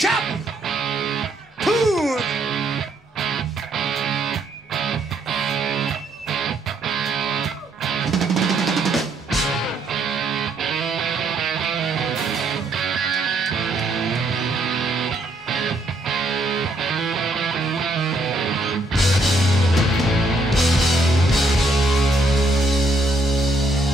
Cap!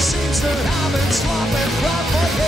Seems that I've been swapping crap for years.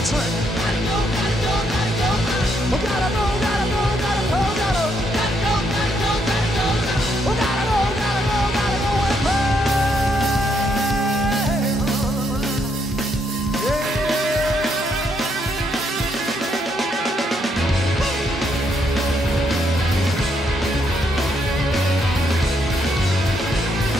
I Gotta go, gotta go, gotta go. Gotta go.